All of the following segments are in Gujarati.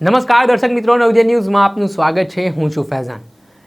નમસ્કાર દર્શક મિત્રો, નવજે ન્યૂઝમાં આપનું સ્વાગત છે. હું છું ફૈઝાન.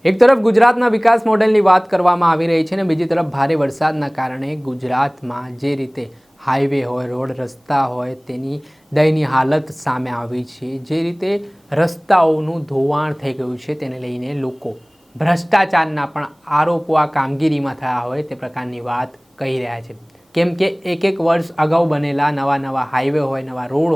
એક તરફ ગુજરાતના વિકાસ મોડેલની વાત કરવામાં આવી રહી છે અને બીજી તરફ ભારે વરસાદના કારણે ગુજરાતમાં જે રીતે હાઈવે હોય રોડ રસ્તા હોય તેની દયનીય હાલત સામે આવી છે. જે રીતે રસ્તાઓનું ધોવાણ થઈ ગયું છે તેને લઈને લોકો ભ્રષ્ટાચારના પણ આરોપો આ કામગીરીમાં થયા હોય તે પ્રકારની વાત કહી રહ્યા છે. કેમ કે એક એક વર્ષ અગાઉ બનેલા નવા નવા હાઈવે હોય, નવા રોડ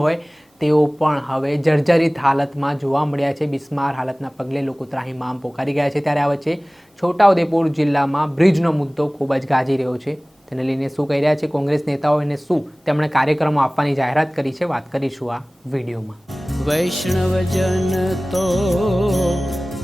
હોય તેઓ પણ હવે જર્જરિત હાલતમાં જોવા મળ્યા છે. બિસ્માર હાલતના પગલે લોકો ત્રાહીમામ પોકારી ગયા છે. ત્યારે આ વચ્ચે છોટાઉદેપુર જિલ્લામાં બ્રિજનો મુદ્દો ખૂબ જ ગાજી રહ્યો છે. તેને લઈને શું કહી રહ્યા છે કોંગ્રેસ નેતાઓને શું તેમણે કાર્યક્રમો આપવાની જાહેરાત કરી છે? વાત કરીશું આ વિડીયોમાં. વૈષ્ણવજન તો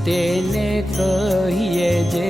તેને કહીએ જે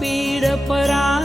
પીડ પરાઈ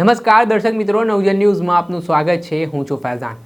નમસ્કાર દર્શક મિત્રો, નવજન ન્યૂઝમાં આપનું સ્વાગત છે. હું છું ફૈઝાન.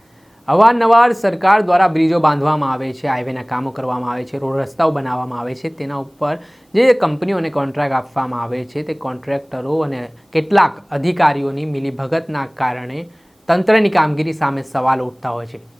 અવારનવાર સરકાર દ્વારા બ્રિજો બાંધવામાં આવે છે, હાઈવેના કામો કરવામાં આવે છે, રોડ રસ્તાઓ બનાવવામાં આવે છે. તેના ઉપર જે કંપનીઓને કોન્ટ્રાક્ટ આપવામાં આવે છે, તે કોન્ટ્રાક્ટરો અને કેટલાક અધિકારીઓની મિલીભગતના કારણે તંત્રની કામગીરી સામે સવાલ ઉઠતા હોય છે.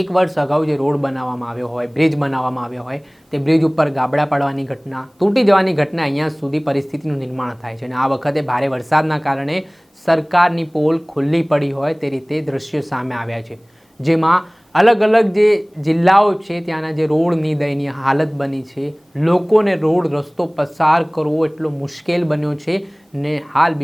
એક વર્ષ અગાઉ જે રોડ બનાવવામાં આવ્યો હોય, બ્રિજ બનાવવામાં આવ્યો હોય, તે બ્રિજ ઉપર ગાબડા પડવાની ઘટના, તૂટી જવાની ઘટના અહીંયા સુધી પરિસ્થિતિનું નિર્માણ થાય છે અને આ વખતે ભારે વરસાદના કારણે સરકારની પોલ ખુલ્લી પડી હોય તે રીતે દ્રશ્યો સામે આવ્યા છે. જેમાં અલગ અલગ જે જિલ્લાઓ છે, ત્યાંના જે રોડની દયનીય હાલત બની છે, લોકોને રોડ રસ્તો પસાર કરવો એટલો મુશ્કેલ બન્યો છે ને હાલ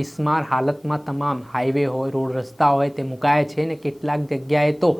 બિસ્માર હાલતમાં તમામ હાઈવે હોય, રોડ રસ્તા હોય તે મુકાયા છે ને કેટલાક જગ્યાએ તો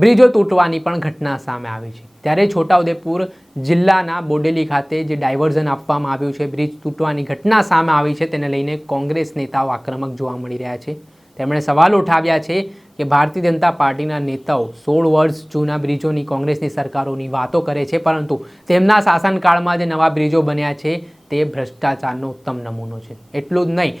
બ્રિજો તૂટવાની પણ ઘટના સામે આવી છે. ત્યારે છોટાઉદેપુર જિલ્લાના બોડેલી ખાતે જે ડાયવર્ઝન આપવામાં આવ્યું છે, બ્રિજ તૂટવાની ઘટના સામે આવી છે, તેને લઈને કોંગ્રેસ નેતાઓ આક્રમક જોવા મળી રહ્યા છે. તેમણે સવાલ ઉઠાવ્યા છે કે ભારતીય જનતા પાર્ટીના નેતાઓ સોળ વર્ષ જૂના બ્રિજોની કોંગ્રેસની સરકારોની વાતો કરે છે, પરંતુ તેમના શાસનકાળમાં જે નવા બ્રિજો બન્યા છે, તે ભ્રષ્ટાચારનો ઉત્તમ નમૂનો છે. એટલું જ નહીં,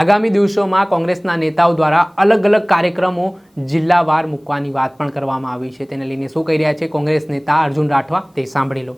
આગામી દિવસોમાં કોંગ્રેસના નેતાઓ દ્વારા અલગ અલગ કાર્યક્રમો જિલ્લાવાર મૂકવાની વાત પણ કરવામાં આવી છે. તેને લઈને શું કહી રહ્યા છે કોંગ્રેસ નેતા અર્જુન રાઠવા, તે સાંભળી લો.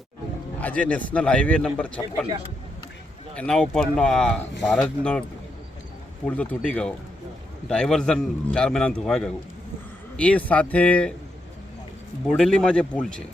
આજે નેશનલ હાઈવે નંબર છપ્પન, એના ઉપરનો આ ભારતનો પુલ તો તૂટી ગયો. ડાયવર્ઝન ચાર મહિના ધોવાઈ ગયું. એ સાથે બોડેલીમાં જે પુલ છે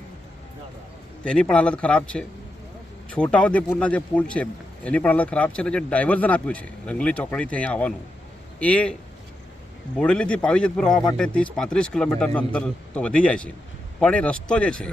તેની પણ હાલત ખરાબ છે. છોટાઉદેપુરના જે પુલ છે એની પણ હાલત ખરાબ છે અને જે ડાયવર્ઝન આપ્યું છે રંગલી ચોકડીથી અહીંયા આવવાનું એ બોડેલીથી પાવીજતપુર આવવા માટે ત્રીસ પાંત્રીસ કિલોમીટરનું અંતર તો વધી જાય છે. પણ એ રસ્તો જે છે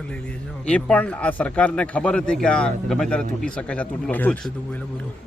એ પણ આ સરકારને ખબર હતી કે આ ગમે ત્યારે તૂટી શકે છે આ તૂટેલું હતું જ.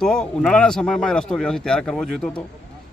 તો ઉનાળાના સમયમાં એ રસ્તો વ્યવસ્થિત તૈયાર કરવો જોઈતો હતો.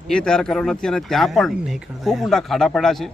એ તૈયાર કર્યો નથી અને ત્યાં પણ ખૂબ ઊંડા ખાડા પડ્યા છે.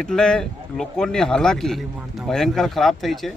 એટલે લોકોની હાલાકી ભયંકર ખરાબ થઈ છે.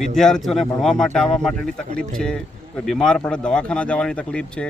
વિદ્યાર્થીઓને ભણવા માટે આવવા માટેની તકલીફ છે. કોઈ બીમાર પડે, દવાખાના જવાની તકલીફ છે.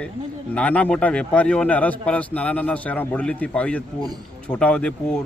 નાના મોટા વેપારીઓને અરસપરસ નાના નાના શહેરો બોડલીથી પાવીજતપુર, છોટાઉદેપુર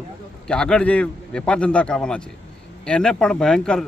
કે આગળ જે વેપાર ધંધા કરવાના છે, એને પણ ભયંકર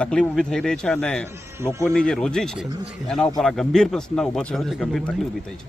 તકલીફ ઊભી થઈ રહી છે અને લોકોની જે રોજી છે, એના ઉપર આ ગંભીર પ્રશ્ન ઊભો થયો છે, ગંભીર તકલીફ ઊભી થઈ છે.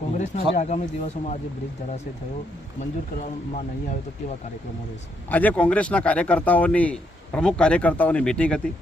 કોંગ્રેસના જે આગામી દિવસોમાં આજે બ્રિજ ધરાશય થયો મંજૂર કરવામાં નહીં આવે તો કેવા કાર્યક્રમો રહેશે? આજે કોંગ્રેસના કાર્યકર્તાઓની પ્રમુખ કાર્યકર્તાઓની મિટિંગ હતી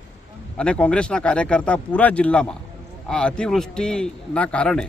અને કોંગ્રેસના કાર્યકર્તા પૂરા જિલ્લામાં આ અતિવૃષ્ટિના કારણે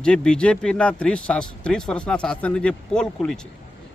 જે બીજેપીના ત્રીસ ત્રીસ વર્ષના શાસનની જે પોલ ખુલી છે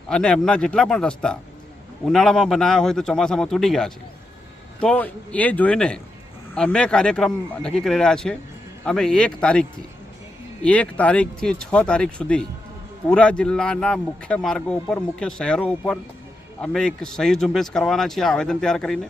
અને એમના જેટલા પણ રસ્તા ઉનાળામાં બનાવ્યા હોય તો ચોમાસામાં તૂટી ગયા છે તો એ જોઈને અમે કાર્યક્રમ નક્કી કરી રહ્યા છીએ. અમે એક તારીખથી એક તારીખથી છ તારીખ સુધી પૂરા જિલ્લાના મુખ્ય માર્ગો ઉપર, મુખ્ય શહેરો ઉપર અમે એક સહી ઝુંબેશ કરવાના છીએ, આવેદન તૈયાર કરીને.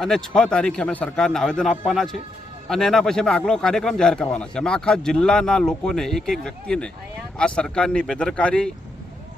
અને છ તારીખે અમે સરકારને આવેદન આપવાના છે. અને એના પછી અમે આગલો કાર્યક્રમ જાહેર કરવાના છે. અમે આખા જિલ્લાના લોકોને, એક એક વ્યક્તિને આ સરકારની બેદરકારી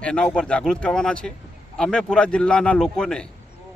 એના ઉપર જાગૃત કરવાના છે. અમે પૂરા જિલ્લાના લોકોને,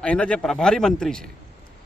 અહીંના જે પ્રભારી મંત્રી છે,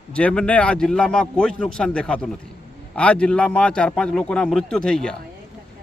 જેમને આ જિલ્લામાં કોઈ જ નુકસાન દેખાતું નથી. આ જિલ્લામાં ચાર પાંચ લોકોના મૃત્યુ થઈ ગયા.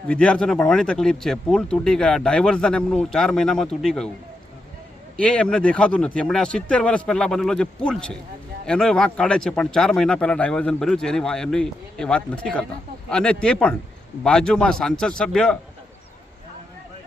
વિદ્યાર્થીઓને ભણવાની તકલીફ છે, પુલ તૂટી ગયા ડાયવર્ઝન એમનું ચાર મહિનામાં તૂટી ગયું. એ એમને દેખાતું નથી. એમણે આ સિત્તેર વર્ષ પહેલાં બનેલો જે પુલ છે, એનો એ વાંક કાઢે છે, પણ ચાર મહિના પહેલાં ડાયવર્ઝન બન્યું છે, એની એની એ વાત નથી કરતા. અને તે પણ બાજુમાં સાંસદ સભ્ય,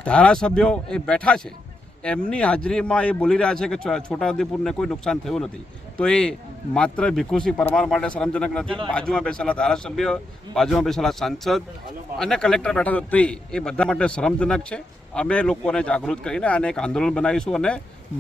ધારાસભ્યો એ બેઠા છે. એમની હાજરીમાં એ બોલી રહ્યા છે કે છોટાઉદેપુરને કોઈ નુકસાન થયું નથી. તો એ માત્ર ભીખુસિંહ પરમાર માટે શરમજનક નથી. બાજુમાં બેસેલા ધારાસભ્ય બાજુમાં બેસેલા સાંસદ અને કલેક્ટર બેઠા તે એ બધા માટે શરમજનક છે. અમે લોકોને જાગૃત કરીને આને એક આંદોલન બનાવીશું અને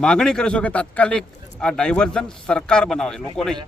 માગણી કરીશું કે તાત્કાલિક આ ડાયવર્ઝન સરકાર બનાવે લોકો નહીં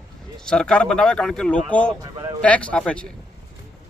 સરકાર બનાવે કારણ કે લોકો ટેક્સ આપે છે.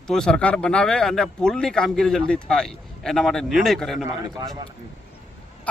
તો સરકાર બનાવે અને પુલની કામગીરી જલ્દી થાય એના માટે નિર્ણય કરે એમને માગણી કરીશું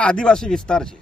આદિવાસી વિસ્તાર છે.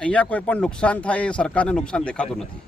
અહીંયા કોઈ પણ નુકસાન થાય એ સરકારને નુકસાન દેખાતું નથી.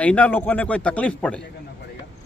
અહીંના લોકોને કોઈ તકલીફ પડે.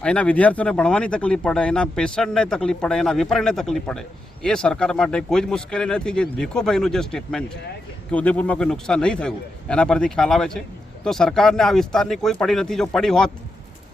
અહીંના વિદ્યાર્થીઓને ભણવાની તકલીફ પડે, એના પેશન્ટને તકલીફ પડે, એના વેપારીને તકલીફ પડે. એ સરકાર માટે કોઈ જ મુશ્કેલી નથી જે ભીખુભાઈનું જે સ્ટેટમેન્ટ છે કે ઉદયપુરમાં કોઈ નુકસાન નહીં થયું, એના પરથી ખ્યાલ આવે છે. તો સરકારને આ વિસ્તારની કોઈ પડી નથી, જો પડી હોત,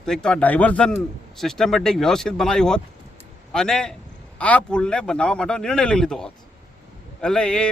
તો એક તો આ ડાયવર્ઝન સિસ્ટમેટિક વ્યવસ્થિત બનાવ્યું હોત અને આ પુલને બનાવવા માટે નિર્ણય લઈ લીધો હોત. એટલે એ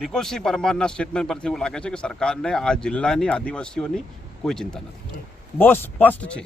ભીખુસિંહ પરમારના સ્ટેટમેન્ટ પરથી એવું લાગે છે કે સરકારને આ જિલ્લાની આદિવાસીઓની કોઈ ચિંતા નથી. બહુ સ્પષ્ટ છે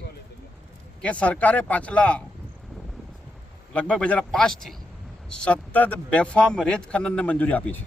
કે સરકારે પાછલા લગભગ બે હજાર પાંચથી સતત બેફામ રેત ખનનને મંજૂરી આપી છે.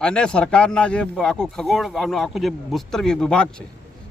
અને સરકારના જે આખું ખગોળ આખું જે ભૂસ્તર વિભાગ છે,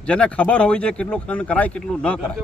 જેને ખબર હોવી જોઈએ કેટલું ખનન કરાય, કેટલું ન કરાય,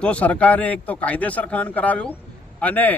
તો સરકારે એક તો કાયદેસર ખનન કરાવ્યું અને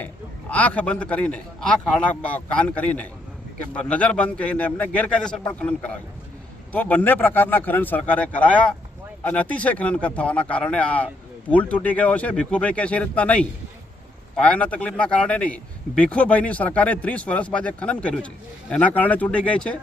આંખ બંધ કરીને, આંખ આડા, કાન કરીને કે નજર બંધ કરીને એમને ગેરકાયદેસર પણ ખનન કરાવ્યું. તો બંને પ્રકારના ખનન સરકારે કરાયા અને અતિશય ખનન થવાના કારણે આ પુલ તૂટી ગયો છે. ભીખુભાઈ કે છે રીતના નહીં. પાયાના તકલીફના કારણે નહીં. ભીખુભાઈની સરકારે ત્રીસ વર્ષ બાદ જે ખનન કર્યું છે. એના કારણે તૂટી ગઈ છે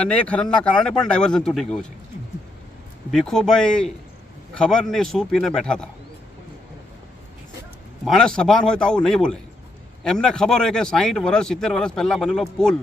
અને એ ખનનના કારણે પણ ડાયવર્ઝન તૂટી ગયું છે. ભીખુભાઈ ખબર નહીં શું પીને બેઠા હતા. માણસ સભાન હોય તો આવું નહીં બોલે. એમને ખબર હોય કે સાહીઠ વર્ષ, સિત્તેર વર્ષ પહેલાં બનેલો પુલ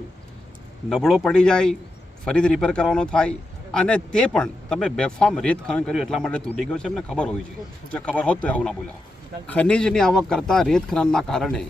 નબળો પડી જાય, ફરીથી રિપેર કરવાનો થાય, અને તે પણ તમે બેફામ રેત ખનન કર્યું એટલા માટે તૂટી ગયો છે, એમને ખબર હોવી જોઈએ. જો ખબર હોત તો આવું ના બોલ્યા. ખનીજની આવક કરતાં રેત ખનનના કારણે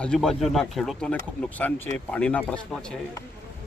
આજુબાજુના ખેડૂતોને ખૂબ નુકસાન છે, પાણીના પ્રશ્નો છે,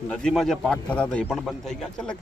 નદીમાં જે પાક થતા હતા એ પણ બંધ થઈ ગયા છે. એટલે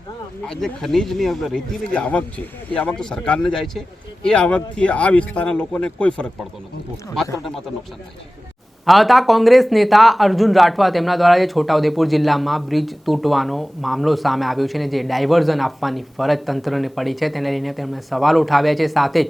આ જે ખનીજની રેતીની જે આવક છે, એ આવક તો સરકારને જાય છે. એ આવકથી આ વિસ્તારના લોકોને કોઈ ફરક પડતો નથી. માત્ર ને માત્ર નુકસાન થાય છે. હતા કોંગ્રેસ નેતા અર્જુન રાઠવા તેમના દ્વારા જે છોટાઉદેપુર જિલ્લામાં બ્રિજ તૂટવાનો મામલો સામે આવ્યો છે અને જે ડાયવર્ઝન આપવાની ફરજ તંત્રને પડી છે. તેને લઈને તેમણે સવાલ ઉઠાવ્યા છે. સાથે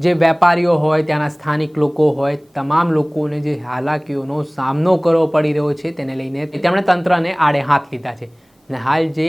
જ વેપારીઓ હોય, ત્યાંના સ્થાનિક લોકો હોય, તમામ લોકોને જે હાલાકીઓનો સામનો કરવો પડી રહ્યો છે, તેને લઈને તેમણે તંત્રને આડે હાથ લીધા છે. અને હાલ જે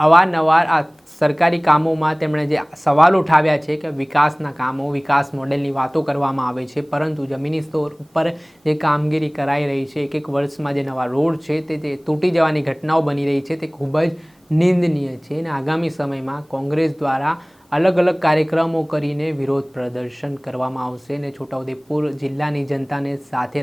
અવારનવાર આ સરકારી કામોમાં તેમણે જે સવાલ ઉઠાવ્યા છે કે વિકાસના કામો, વિકાસ મોડેલની વાતો કરવામાં આવે છે, પરંતુ જમીની સ્તર ઉપર જે કામગીરી કરાઈ રહી છે એક એક વર્ષમાં જે નવા રોડ છે તે તે તૂટી જવાની ઘટનાઓ બની રહી છે તે ખૂબ જ નિંદનીય છે અને આગામી સમયમાં કોંગ્રેસ દ્વારા અલગ અલગ કાર્યક્રમો કરીને વિરોધ પ્રદર્શન કરવામાં આવશે અને છોટાઉદેપુર જિલ્લાની જનતાને સાથે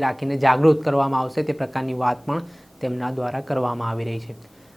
રાખીને જાગૃત કરવામાં આવશે તે પ્રકારની વાત પણ તેમના દ્વારા કરવામાં આવી રહી છે.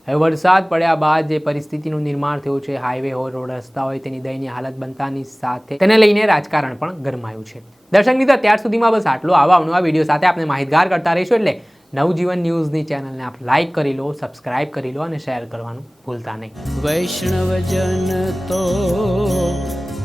હવે વરસાદ પડ્યા બાદ જે પરિસ્થિતિનું નિર્માણ થયું છે હાઈવે હોય રોડ રસ્તા હોય તેની દયનીય હાલત બનતાની સાથે તેને લઈને રાજકારણ પણ ગરમાયું છે. દર્શક મિત્રો, ત્યાર સુધીમાં બસ આટલો. આવા અવનવા વીડિયો સાથે આપણે માહિતગાર કરતા રહીશું એટલે નવજીવન ન્યૂઝની ચેનલને આપ લાઈક કરી લો સબસ્ક્રાઇબ કરી લો અને શેર કરવાનું ભૂલતા નહીં. વૈષ્ણવજન તો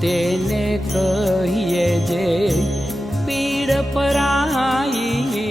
તેને કહીએ જે પીડ પરાઈ